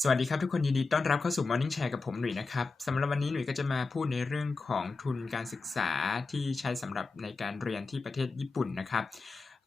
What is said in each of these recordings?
สวัสดีครับทุกคนยินดีต้อนรับเข้าสู่ Morning Share กับผมหนุ่ยนะครับสำหรับวันนี้หนุ่ยก็จะมาพูดในเรื่องของทุนการศึกษาที่ใช้สำหรับในการเรียนที่ประเทศญี่ปุ่นนะครับ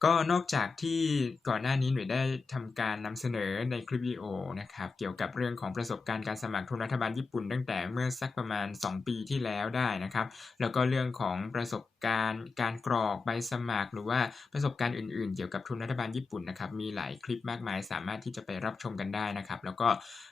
ก็นอกจากที่ก่อนหน้านี้หน่วยได้ทำการนำเสนอในคลิปวิดีโอนะครับเกี่ยวกับเรื่องของประสบการณ์การสมัครทุนรัฐบาลญี่ปุ่น ตั้งแต่เมื่อสักประมาณ 2 ปีที่แล้วได้นะครับแล้วก็เรื่องของประสบการณ์การกรอกใบสมัคร หรือว่าประสบการณ์อื่นๆ เกี่ยวกับทุนรัฐบาลญี่ปุ่นนะครับมีหลายคลิปมากมาย สามารถที่จะไปรับชมกันได้นะครับแล้วก็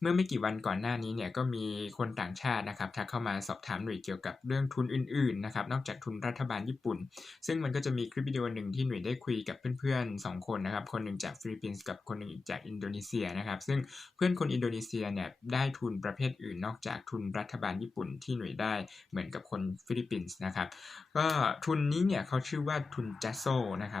เมื่อไม่กี่วันก่อนหน้านี้เนี่ยก็มีคนต่างชาตินะครับทักเข้ามาสอบถามหน่วยเกี่ยวกับเรื่องทุนอื่นๆนะครับนอกจากทุนรัฐบาลญี่ปุ่น ซึ่งมันก็จะมีคลิปวิดีโอหนึ่งที่หน่วยได้คุยกับเพื่อนๆ 2 คนนะครับ คนหนึ่งจากฟิลิปปินส์กับคนหนึ่งอีกจากอินโดนีเซียนะครับ ซึ่งเพื่อนคนอินโดนีเซียเนี่ยได้ทุนประเภทอื่นนอกจากทุนรัฐบาลญี่ปุ่นที่หน่วยได้เหมือนกับคนฟิลิปปินส์นะครับ ก็ทุนนี้เนี่ยเขาชื่อว่าทุนจัสโซนะครั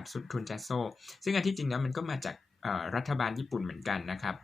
บทุนจัสโซซึ่งอันที่จริงแล้วมันก็มาจากรัฐบาลญี่ปุ่นเหมือนกันนะครับ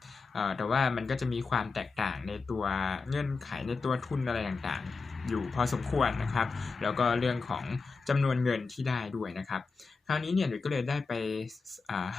แต่ว่ามันก็จะมีความแตกต่างในตัวเงื่อนไขในตัวทุนอะไรต่างๆ อยู่พอสมควรนะครับ แล้วก็เรื่องของ จำนวนเงินที่ได้ด้วยนะครับ คราวนี้เนี่ยหนูก็เลยได้ไป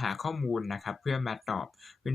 หาข้อมูลนะครับ เพื่อมาตอบ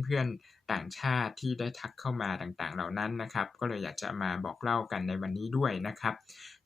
เพื่อนๆ ต่างชาติที่ได้ทักเข้ามาต่างๆ เหล่านั้นนะครับ ก็เลยอยากจะมาบอกเล่ากันในวันนี้ด้วยนะครับ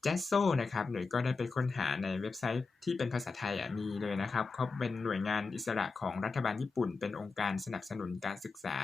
j a s o นะครับหน่วยก็ได้ไปค้นหาในเว็บไซต์ที่เป็นภาษาไทยอะมีเลยนะครับเขาเป็นหน่วยงานอิสระของรัฐบาลญี่ปุ่น เป็นองค์การสนับสนุนการศึกษา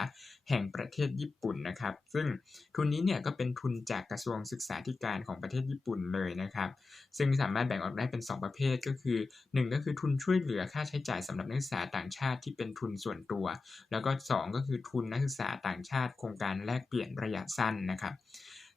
แห่งประเทศญี่ปุ่นนะครับ ซึ่งทุนนี้เนี่ยก็เป็นทุนจากกระทรวงศึกษาธิการของประเทศญี่ปุ่นเลยนะครับ ซึ่งสามารถแบ่งออกได้เป็น 2 ประเภทก็คือ 1 ก็คือทุนช่วยเหลือค่าใช้จ่ายสำหรับนักศึกษาต่างชาติที่เป็นทุนส่วนตัว แล้วก็ 2 ก็คือทุนนักศึกษาต่างชาติโครงการแลกเปลี่ยนระยะสั้นนะครับ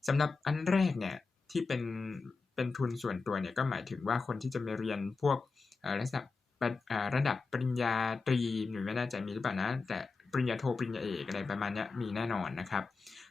สำหรับอันแรกเนี่ยที่เป็นเป็นทุนส่วนตัวเนี่ยก็หมายถึงว่าคนที่จะมาเรียนพวกระดับระดับปริญญาตรีหรือไม่แน่ใจมีหรือเปล่านะ แต่ปริญญาโทปริญญาเอกอะไรประมาณนี้มีแน่นอนนะครับ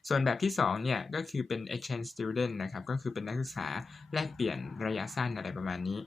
ส่วนแบบที่2เนี่ยก็คือเป็น exchange student นะครับ ก็คือเป็นนักศึกษาแลกเปลี่ยนระยะสั้นอะไรประมาณนี้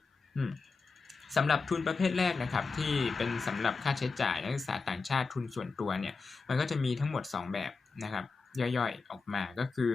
สำหรับทุนประเภทแรกนะครับที่เป็นสำหรับค่าใช้จ่ายนักศึกษาต่างชาติทุนส่วนตัวเนี่ยมันก็จะมีทั้งหมด 2 แบบนะครับย่อยๆออกมาก็คือ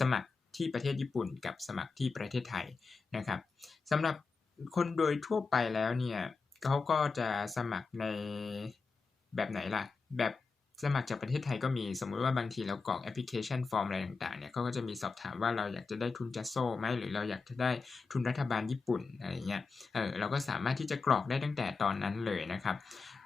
สมัครที่ประเทศญี่ปุ่น กับสมัครที่ประเทศไทยนะครับสำหรับคนโดยทั่วไปแล้วเนี่ยเขาก็จะสมัครในแบบไหนล่ะ แบบ สมัครจากประเทศไทยก็มีสมมุติว่าบางทีเรากรอกแอปพลิเคชันฟอร์มอะไรต่างๆเนี่ยเขาก็จะมีสอบถามว่าเราอยากจะได้ทุนจัสโซไหมหรือเราอยากจะได้ทุนรัฐบาลญี่ปุ่นอะไรเงี้ยเออเราก็สามารถที่จะกรอกได้ตั้งแต่ตอนนั้นเลยนะครับ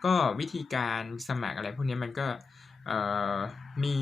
ก็วิธีการสมัครอะไรพวกนี้มันก็มี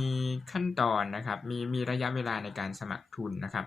ขั้นตอนนะครับมีมีระยะเวลาในการสมัครทุนนะครับ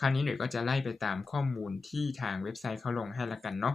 คราวนี้หน่อยก็จะไล่ไปตามข้อมูลที่ทางเว็บไซต์เขาลงให้ละกันเนาะ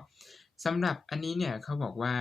สำหรับอันนี้เนี่ยเขาบอกว่า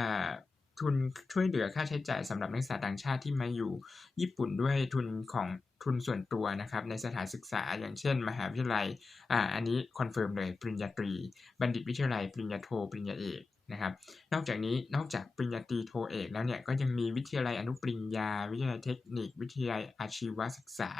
ทุนช่วยเหลือค่าใช้จ่ายสำหรับนักศึกษาต่างชาติที่มาอยู่ญี่ปุ่นด้วยทุนของทุนส่วนตัวนะครับในสถานศึกษาอย่างเช่น มหาวิทยาลัยอ่าอันนี้คอนเฟิร์มเลยปริญญาตรี บัณฑิตวิทยาลัยปริญญาโทปริญญาเอกนะครับนอกจากนี้นอกจากปริญญาตรีโทเอกแล้วเนี่ยก็ยังมีวิทยาลัยอนุปริญญา วิทยาลัยเทคนิค วิทยาลัยอาชีวศึกษา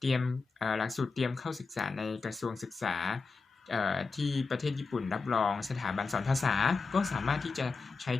เตรียมหลักสูตรเตรียมเข้าศึกษาในกระทรวงศึกษาที่ประเทศญี่ปุ่นรับรองสถาบันสอนภาษาก็สามารถที่จะใช้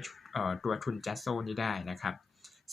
ตัวทุนจัสโซนี้ได้นะครับ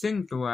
ซึ่งตัว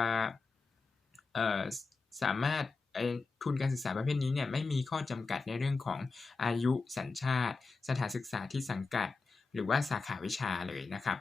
สามารถทุนการศึกษาประเภทนี้เนี่ยไม่มีข้อจำกัดในเรื่องของอายุสัญชาติ สถานศึกษาที่สังกัด หรือว่าสาขาวิชาเลยนะครับ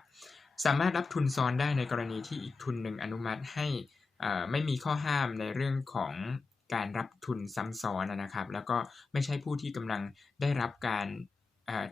สามารถรับทุนซ้อนได้ในกรณีที่อีกทุนหนึ่งอนุมัติให้ไม่มีข้อห้ามในเรื่องของการรับทุนซ้ำซ้อนนะครับ แล้วก็ไม่ใช่ผู้ที่กำลังได้รับการ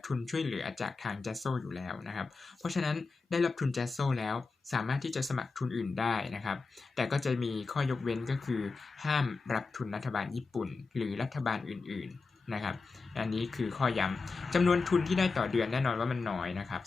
ทุนช่วยเหลือจากทางเจสโซอยู่แล้วนะครับ เพราะฉะนั้นได้รับทุนเจสโซแล้วสามารถที่จะสมัครทุนอื่นได้นะครับ แต่ก็จะมีข้อยกเว้นก็คือ ห้ามรับทุนรัฐบาลญี่ปุ่น หรือรัฐบาลอื่นนะครับ อันนี้คือข้อย้ำจำนวนทุนที่ได้ต่อเดือนแน่นอนว่ามันน้อยนะครับ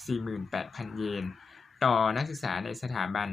48,000 เยน ต่อนักศึกษาในสถาบัน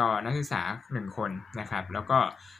ต่อนักศึกษา 1 คนนะครับ แล้วก็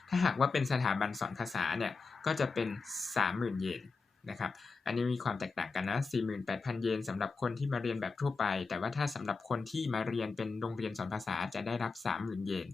ถ้าหากว่าเป็นสถาบันสอนภาษาเนี่ยก็จะเป็น 30,000 เยน นะครับ อันนี้มีความแตกต่างกันนะ 48,000 เยนสำหรับคนที่มาเรียนแบบทั่วไป แต่ว่าถ้าสำหรับคนที่มาเรียนเป็นโรงเรียนสอนภาษาจะได้รับ 30,000 เยน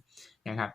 นะครับ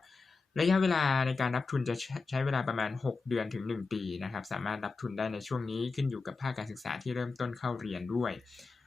ระยะเวลาในการรับทุนจะใช้เวลาประมาณ 6 เดือนถึง 1 ปีนะครับ สามารถรับทุนได้ในช่วงนี้ขึ้นอยู่กับภาคการศึกษาที่เริ่มต้นเข้าเรียนด้วย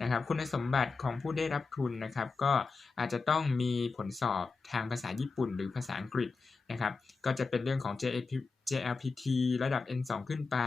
นะครับ คุณสมบัติของผู้ได้รับทุนนะครับ ก็อาจจะต้องมีผลสอบทางภาษาญี่ปุ่น หรือภาษาอังกฤษนะครับ ก็จะเป็นเรื่องของ JAP JLPT ระดับ N2 ขึ้นไป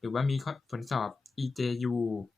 หรือว่ามีผลสอบ EJU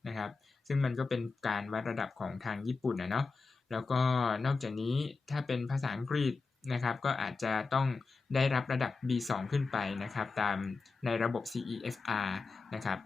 นะครับ ซึ่งมันก็เป็นการวัดระดับของทางญี่ปุ่นนะเนาะ แล้วก็นอกจากนี้ถ้าเป็นภาษาอังกฤษนะครับ ก็อาจจะต้องได้รับระดับ B2 ขึ้นไปนะครับ ตามในระบบ CEFR นะครับ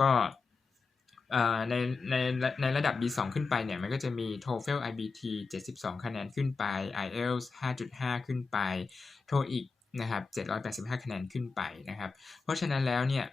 ก็ในในในระดับ B2 ขึ้นไปเนี่ย มันก็จะมี TOEFL IBT 72 คะแนนขึ้นไป IELTS 5.5 ขึ้นไป TOEIC นะครับ785 คะแนนขึ้นไปนะครับ เพราะฉะนั้นแล้วเนี่ย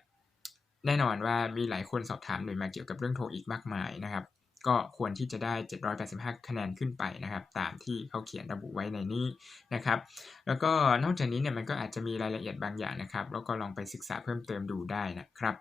แน่นอนว่ามีหลายคนสอบถามหน่วยมาเกี่ยวกับเรื่อง TOEIC มากมายนะครับ ก็ควรที่จะได้ 785 คะแนนขึ้นไปนะครับ ตามที่เขาเขียนระบุไว้ในนี้นะครับ แล้วก็นอกจากนี้เนี่ยมันก็อาจจะมีรายละเอียดบางอย่างนะครับ แล้วก็ลองไปศึกษาเพิ่มเติมดูได้นะครับ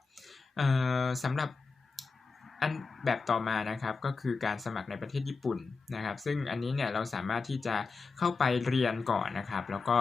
สำหรับ อันแบบต่อมานะครับก็คือการสมัครในประเทศญี่ปุ่นนะครับ ซึ่งอันนี้เนี่ยเราสามารถที่จะเข้าไปเรียนก่อนนะครับ แล้วก็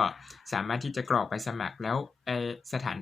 สามารถที่จะกรอกไปสมัครแล้วไอสถาน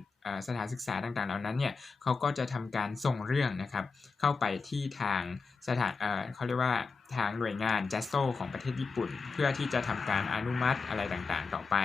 สถานศึกษาต่างๆ เหล่านั้นเนี่ยเขาก็จะทำการส่งเรื่องนะครับ เข้าไปที่ทางสถานเขาเรียกว่า ทางหน่วยงานจัสโซของประเทศญี่ปุ่น เพื่อที่จะทำการอนุมัติอะไรต่างๆ ต่อไป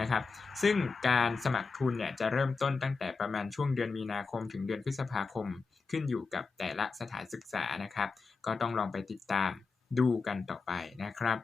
นะครับ ซึ่งการสมัครทุนเนี่ยจะเริ่มต้นตั้งแต่ประมาณช่วงเดือนมีนาคมถึงเดือนพฤษภาคม ขึ้นอยู่กับแต่ละสถานศึกษานะครับ ก็ต้องลองไปติดตามดูกันต่อไปนะครับ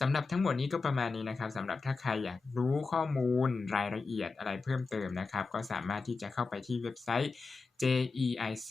สำหรับทั้งหมดนี้ก็ประมาณนี้นะครับสำหรับถ้าใครอยากรู้ข้อมูลรายละเอียดอะไรเพิ่มเติมนะครับ ก็สามารถที่จะเข้าไปที่เว็บไซต์ jeic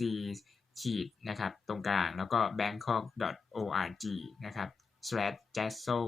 ขีดนะครับตรงกลางแล้วก็ bangkok.org นะครับ slash jasso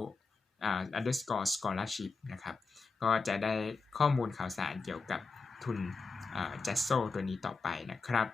underscore scholarship นะครับก็จะได้ข้อมูลข่าวสารเกี่ยวกับทุน jasso ตัวนี้ต่อไปนะครับ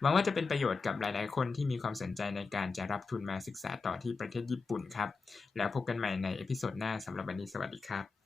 หวังว่าจะเป็นประโยชน์กับหลาย ๆ คนที่มีความสนใจในการจะรับทุนมาศึกษาต่อที่ประเทศญี่ปุ่นครับ แล้วพบกันใหม่ในเอพิโซดหน้าสำหรับวันนี้สวัสดีครับ